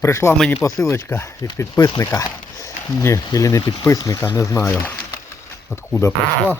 Прийшла мені посилочка від підписника. Ні, або не підписника, не знаю. Откуда прийшла.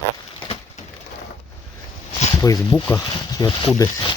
З Фейсбука чи откудись.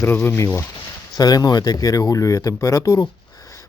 Зрозуміло. Соленоїд, який регулює температуру.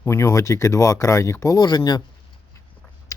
У нього тільки два крайніх положення.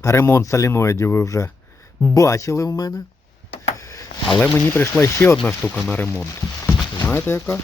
Ремонт соленоїдів ви вже бачили в мене. Але мені прийшла ще одна штука на ремонт. Знаєте яка?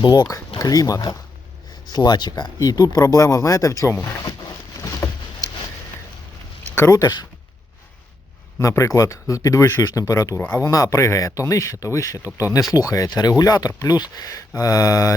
Блок клімата слачика. І тут проблема, знаєте в чому? Крутиш, наприклад, підвищуєш температуру, а вона пригає то нижче, то вище, тобто не слухається регулятор, плюс е,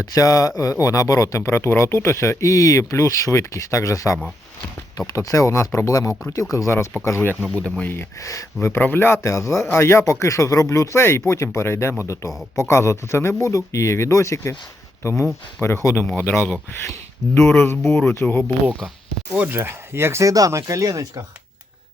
ця, е, о, наоборот, температура отут ось, і плюс швидкість так же само. Тобто це у нас проблема в крутілках. Зараз покажу, як ми будемо її виправляти. А, за- а я поки що зроблю це і потім перейдемо до того. Показувати це не буду, є відосики, тому переходимо одразу до розбору цього блока. Отже, як завжди на коленочках.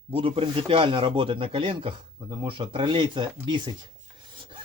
Буду принципіально працювати на коленках, тому що тролей це бісить.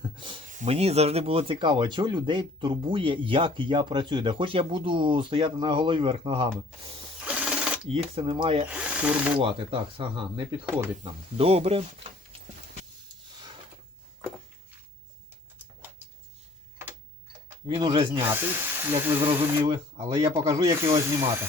Мені завжди було цікаво, що людей турбує, як я працюю. Да хоч я буду стояти на голові вверх ногами. Їх це не має турбувати. Так, ага, не підходить нам. Добре. Він уже знятий, як ви зрозуміли, але я покажу, як його знімати.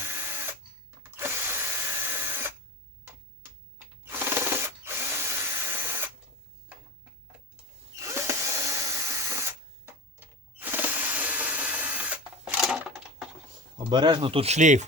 Обережно тут шлейф.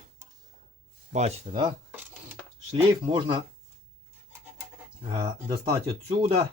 Бачите, да? Шлейф можна е, достати отсюда.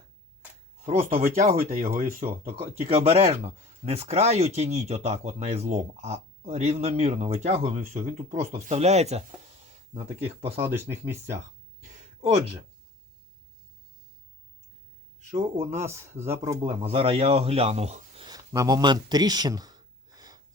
Просто витягуйте його і все. Тільки обережно. Не з краю тяніть отак от на ізлом, а рівномірно витягуємо і все. Він тут просто вставляється на таких посадочних місцях. Отже, що у нас за проблема? Зараз я огляну на момент тріщин.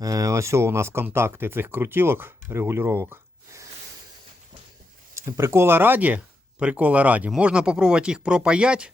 Е, Ось у нас контакти цих крутілок, регулюровок. Прикола раді, прикола раді, можна попробувати їх пропаять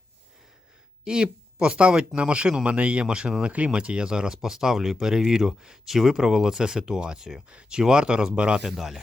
і поставити на машину. У мене є машина на кліматі, я зараз поставлю і перевірю, чи виправило це ситуацію, чи варто розбирати далі.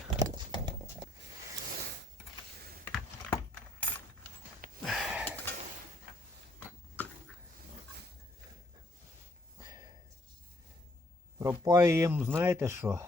Пропаюємо, знаєте що?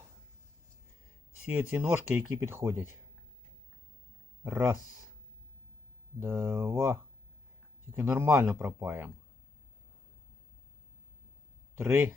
Всі ці ножки, які підходять. Раз. Два. Тільки нормально пропаємо. Три.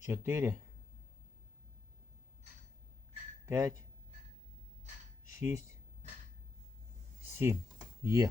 Чотири. П'ять. Шість. Сім. Є.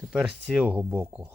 Тепер з цього боку.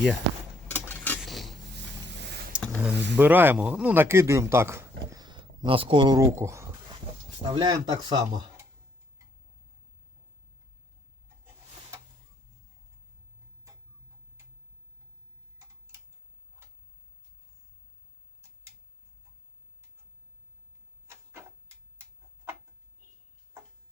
Є. Е, Збираємо, ну накидуємо так на скору руку. Вставляємо так само.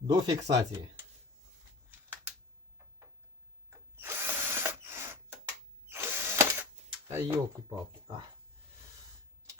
До фіксації. Та йолки-палки. А.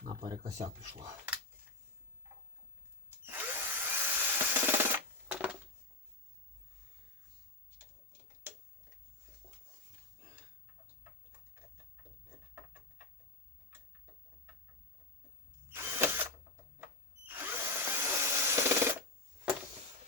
На перекосяк пішло.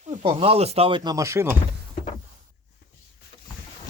Ну погнали ставити на машину.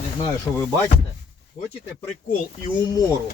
Не знаю, що ви бачите. Хочете прикол і умору?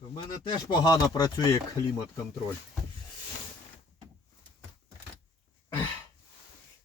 В мене теж погано працює клімат-контроль.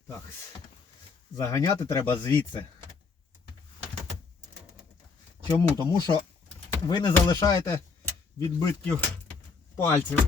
Так. Заганяти треба звідси. Чому? Тому що ви не залишаєте відбитків пальців.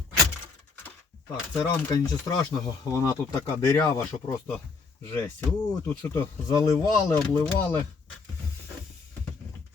Так, це рамка нічого страшного, вона тут така дирява, що просто жесть. О, тут що-то заливали, обливали.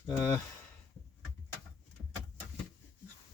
Е,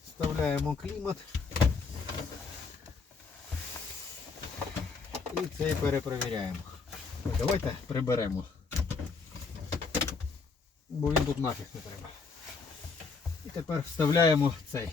Вставляємо клімат. І цей перепровіряємо. Давайте приберемо. Бо він тут нафіг не треба. І тепер вставляємо цей.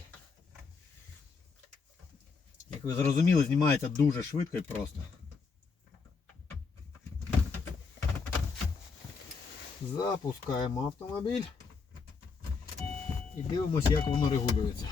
Як ви зрозуміли, знімається дуже швидко і просто. Запускаємо автомобіль і дивимося, як воно регулюється.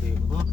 Дивно.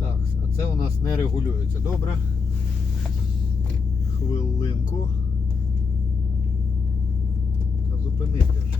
Так, а це у нас не регулюється. Добре. Хвилинку. Та зупинити вже.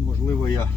Можливо, я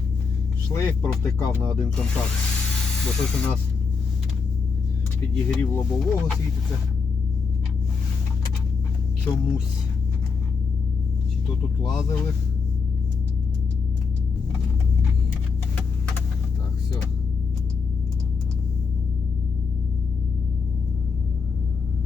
провтикав на один контакт, бо щось у нас підігрів лобового світиться. Чомусь. Чи то тут лазили. Так, все.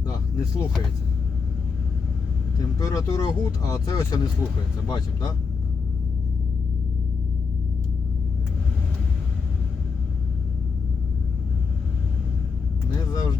Так, не слухається. Температура гуд, а це ось не слухається, бачимо, так? Да?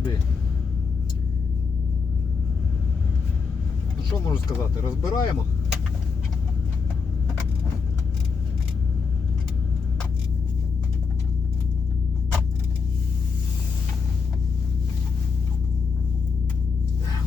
Не. Ну що можу сказати? Розбираємо.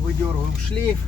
Видергуємо шлейф.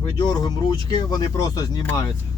Видергуємо ручки, вони просто знімаються.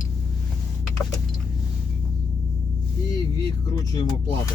І відкручуємо плату.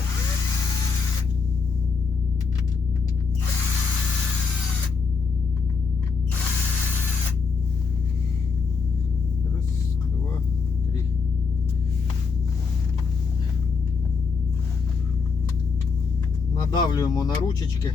Надавлюємо на ручечки.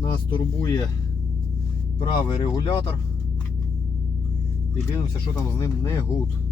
Нас турбує правий регулятор. І дивимося, що там з ним не гуд.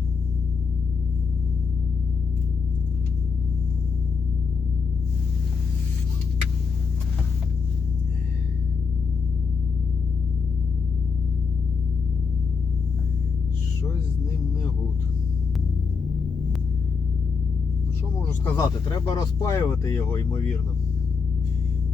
Треба розпаювати його, ймовірно.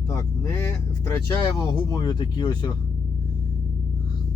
Так, не втрачаємо гумові такі ось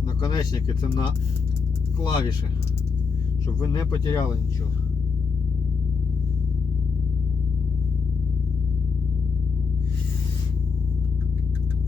наконечники, це на клавіші, щоб ви не потеряли нічого.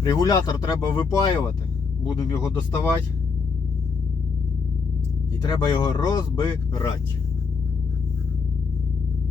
Регулятор треба випаювати, будемо його доставати. І треба його розбирати.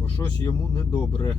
Бо щось йому недобре.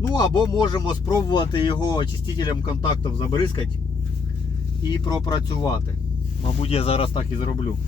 Ну або можемо спробувати його очистителем контактів забризкати і пропрацювати. Мабуть, я зараз так і зроблю.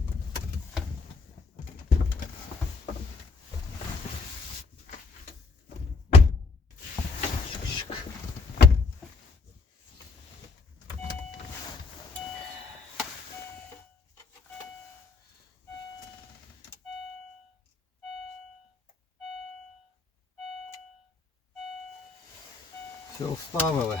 Все вставили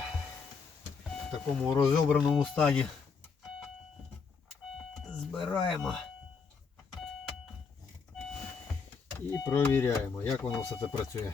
в такому розібраному стані. Збираємо і провіряємо, як воно все це працює.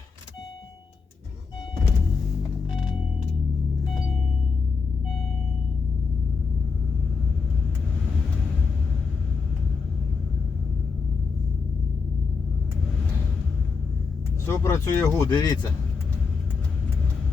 Все працює гуд, дивіться.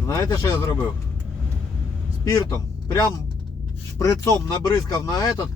Знаєте, що я зробив? Спіртом. Прям шприцом набризкав на этот,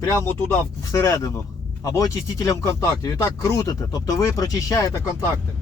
прямо туди всередину. Або очистителем контактів. І так крутите. Тобто ви прочищаєте контакти.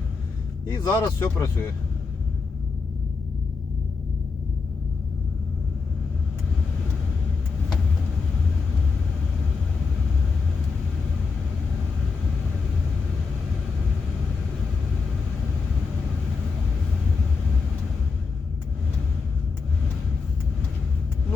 І зараз все працює.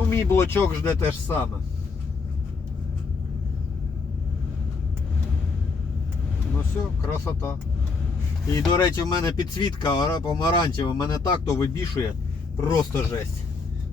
Ну, мій блочок жде те ж саме. Ну все, красота. І, до речі, в мене підсвітка помаранчева, мене так то вибішує. Просто жесть.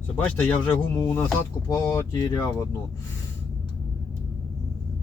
Все, бачите, я вже гумову насадку потеряв одну.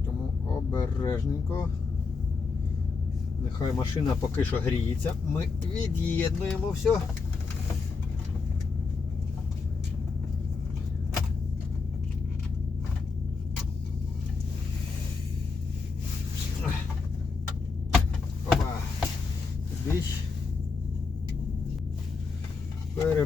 Тому обережненько. Нехай машина поки що гріється. Ми від'єднуємо все.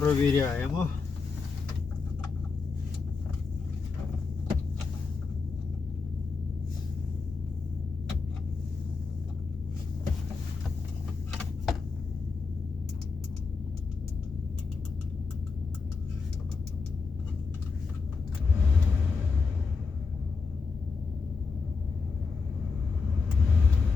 Перепровіряємо.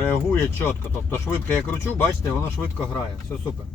Реагує чітко, тобто швидко я кручу, бачите, воно швидко грає. Все супер.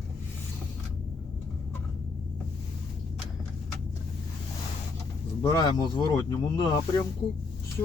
Збираємо в зворотньому напрямку. Все.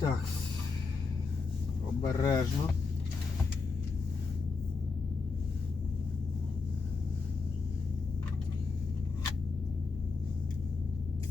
Так. Обережно.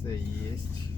Це єсть.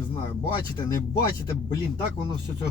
Не знаю, бачите, не бачите, блін, так воно все це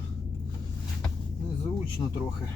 незручно трохи.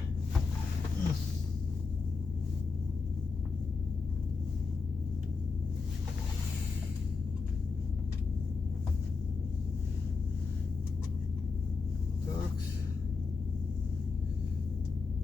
Так.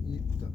І так.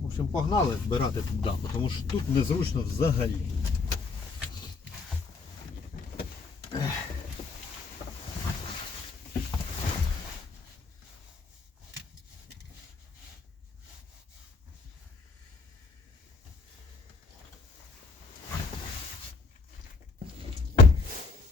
В общем, погнали збирати туди, тому що тут незручно взагалі.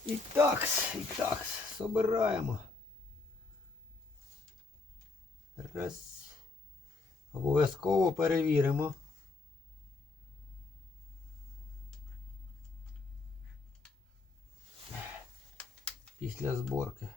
І так, і так, собираємо. Раз. Обов'язково перевіримо. Після зборки.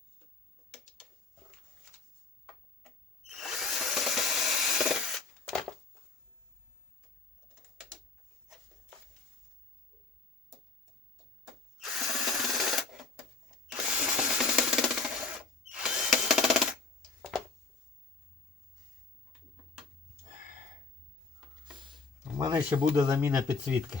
Мене ще буде заміна підсвітки.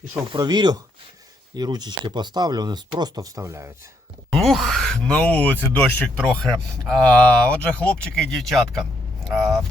Пішов провірю і ручечки поставлю, вони просто вставляються. Ух, на вулиці дощик трохи. А, отже, хлопчики і дівчатка. А,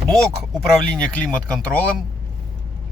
блок управління клімат-контролем.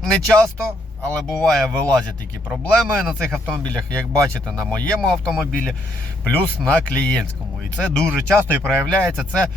Не часто, але буває, вилазять такі проблеми на цих автомобілях, як бачите, на моєму автомобілі, плюс на клієнтському. І це дуже часто і проявляється це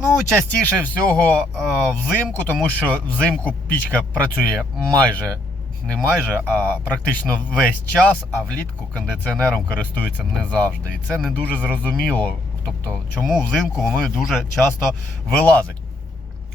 ну, частіше всього е, взимку, тому що взимку пічка працює майже. Не майже, а практично весь час, а влітку кондиціонером користуються не завжди. І це не дуже зрозуміло. Тобто, чому взимку воно і дуже часто вилазить.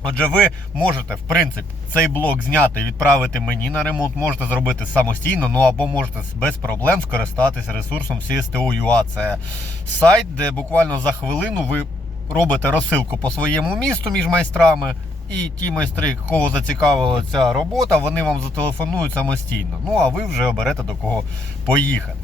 Отже, ви можете, в принципі, цей блок зняти і відправити мені на ремонт, можете зробити самостійно, ну або можете без проблем скористатися ресурсом CSTO.ua. Це сайт, де буквально за хвилину ви робите розсилку по своєму місту між майстрами. І ті майстри, кого зацікавила ця робота, вони вам зателефонують самостійно. Ну а ви вже оберете до кого поїхати.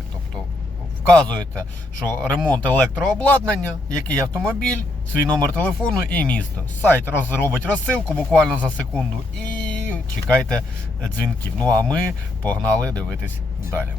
Вказуєте, що ремонт електрообладнання, який автомобіль, свій номер телефону і місто. Сайт розробить розсилку буквально за секунду і чекайте дзвінків. Ну а ми погнали дивитись далі.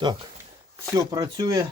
Так, все працює.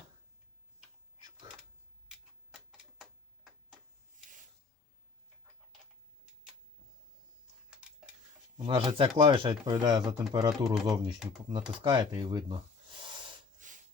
У нас же ця клавіша відповідає за температуру зовнішню. Натискаєте і видно.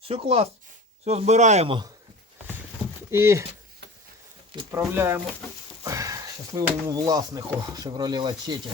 Все клас. Все збираємо. І відправляємо щасливому власнику Chevrolet Lachetti.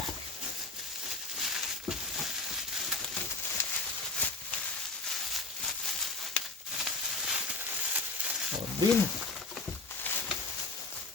Один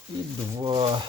і два.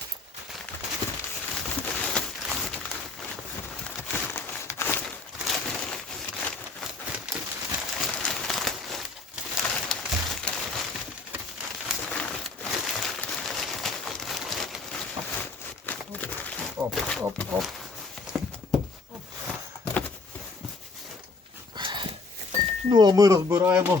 Ми розбираємо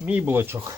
мій блочок.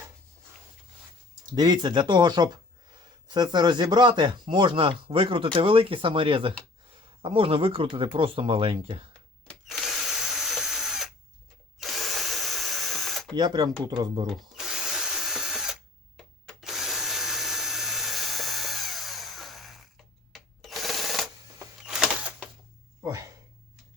Дивіться, для того, щоб все це розібрати, можна викрутити великі саморези, а можна викрутити просто маленькі. Я прям тут розберу.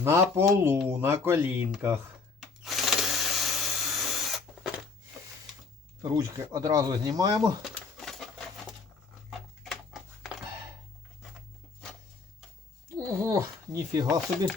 На полу, на колінках. Ручки одразу знімаємо. Ого, ніфіга собі.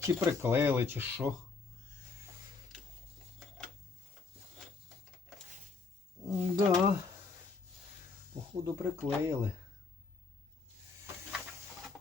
Чи приклеїли, чи що. Да. Походу приклеїли.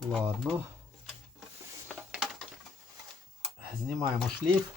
Ладно. Знімаємо шлейф.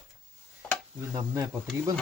Він нам не потрібен.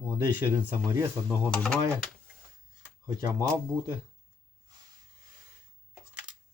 О, де ще один саморіз, одного немає. Хоча мав бути.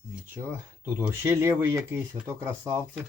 Нічого. Тут вообще лівий якийсь, ото красавці.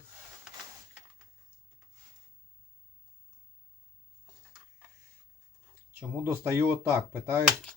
Чому достаю отак? Питаюсь.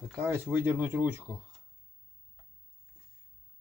Питаюсь видірнути ручку.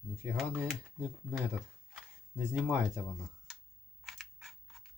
Ніфіга не, не, не, этот, не знімається вона.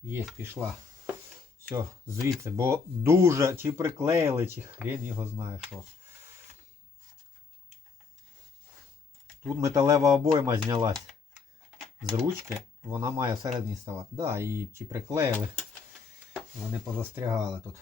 Є, пішла. Все, звідси, бо дуже чи приклеїли, чи хрен його знає що. Тут металева обойма знялась з ручки. Вона має всередині ставати. Да, і чи приклеїли. Вони позастрягали тут.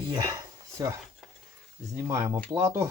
Є. Все. Знімаємо плату.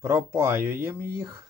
Пропаюємо їх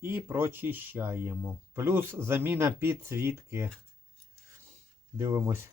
і прочищаємо. Плюс заміна підсвітки. Дивимось.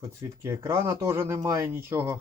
Підсвітки екрана теж немає нічого.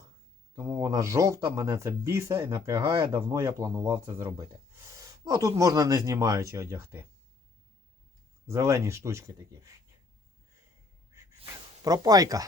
Тому вона жовта, мене це бісе і напрягає, давно я планував це зробити. Ну а тут можна не знімаючи одягти. Зелені штучки такі. Пропайка.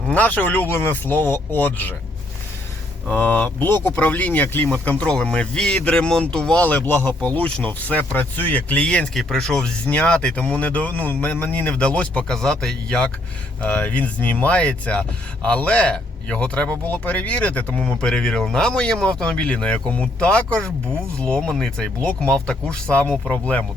Наше улюблене слово отже. Е, Блок управління клімат-контролем ми відремонтували благополучно, все працює. Клієнтський прийшов зняти, тому не до, ну, мені не вдалося показати, як е, він знімається. Але його треба було перевірити, тому ми перевірили на моєму автомобілі, на якому також був зломаний цей блок, мав таку ж саму проблему.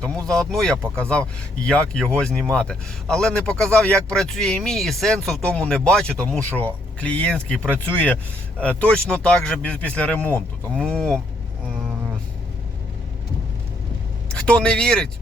Тому заодно я показав, як його знімати. Але не показав, як працює мій, і сенсу в тому не бачу, тому що клієнтський працює е, точно так же після ремонту. Тому хто не вірить,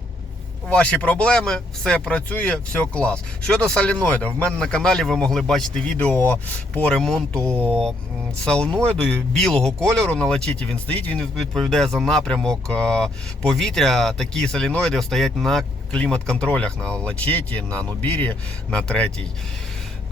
ваші проблеми, все працює, все клас. Щодо соліноїда, в мене на каналі ви могли бачити відео по ремонту соліноїду білого кольору на лачеті. Він стоїть, він відповідає за напрямок е, повітря. Такі соліноїди стоять на клімат-контролях на лачеті, на нубірі, на третій.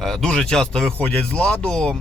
Е, Дуже часто виходять з ладу.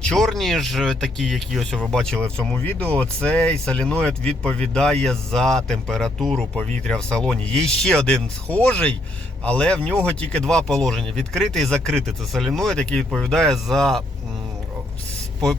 Чорні ж, такі, які ось ви бачили в цьому відео, цей соліноїд відповідає за температуру повітря в салоні. Є ще один схожий, але в нього тільки два положення: відкритий і закритий. Це соліноїд, який відповідає за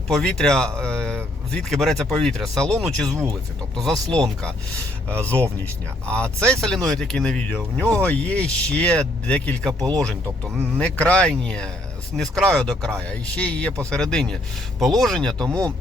повітря, е, звідки береться повітря з салону чи з вулиці, тобто заслонка е, зовнішня. А цей соленоїд, який на відео, в нього є ще декілька положень, тобто не крайнє, не з краю до краю, а ще є посередині положення. Тому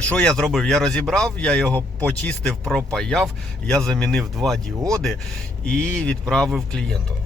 що я зробив? Я розібрав, я його почистив, пропаяв, я замінив два діоди і відправив клієнту.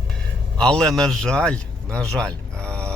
Але на жаль, на жаль, е,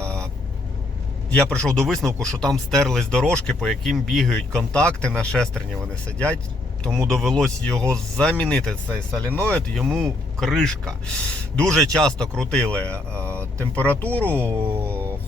я прийшов до висновку, що там стерлись дорожки, по яким бігають контакти на шестерні вони сидять. Тому довелось його замінити цей соліноїд, йому кришка. Дуже часто крутили е, температуру,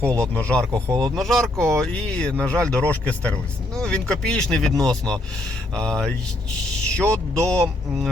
холодно, жарко, холодно, жарко, і, на жаль, дорожки стерлись. Ну, він копієчний відносно. Е, щодо,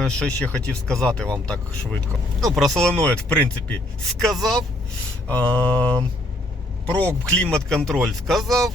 що ще хотів сказати вам так швидко. Ну, про соленоїд, в принципі, сказав. Е, про клімат-контроль сказав,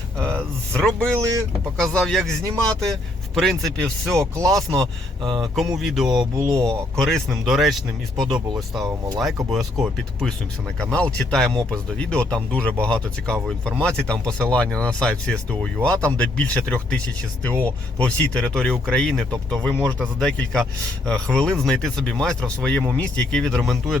е, зробили, показав, як знімати. Принципі, все класно. Е, Кому відео було корисним, доречним і сподобалось, ставимо лайк. Обов'язково підписуємося на канал, читаємо опис до відео. Там дуже багато цікавої інформації. Там посилання на сайт CSTO.ua, там де більше трьох тисяч СТО по всій території України. Тобто ви можете за декілька е, хвилин знайти собі майстра в своєму місті, який відремонтує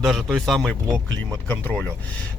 навіть той самий блок клімат-контролю.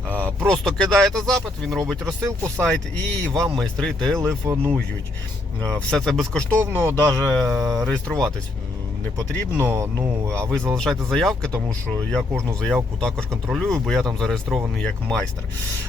Е, Просто кидаєте запит, він робить розсилку сайт і вам майстри телефонують. Е, Все це безкоштовно, навіть реєструватись е, не потрібно. Ну а ви залишайте заявки, тому що я кожну заявку також контролюю, бо я там зареєстрований як майстер.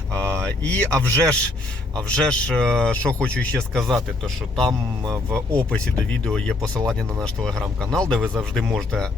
А, і а вже ж, а вже ж, е, що хочу ще сказати, то що там е, в описі до відео є посилання на наш телеграм-канал, де ви завжди можете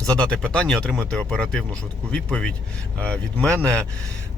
задати питання, отримати оперативну швидку відповідь е, від мене.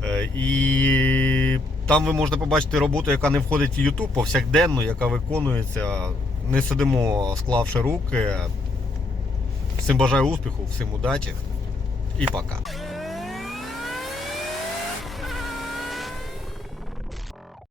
Е, І там ви можете побачити роботу, яка не входить в YouTube, повсякденно, яка виконується. Не сидимо, склавши руки. Всім бажаю успіху, всім удачі і пока.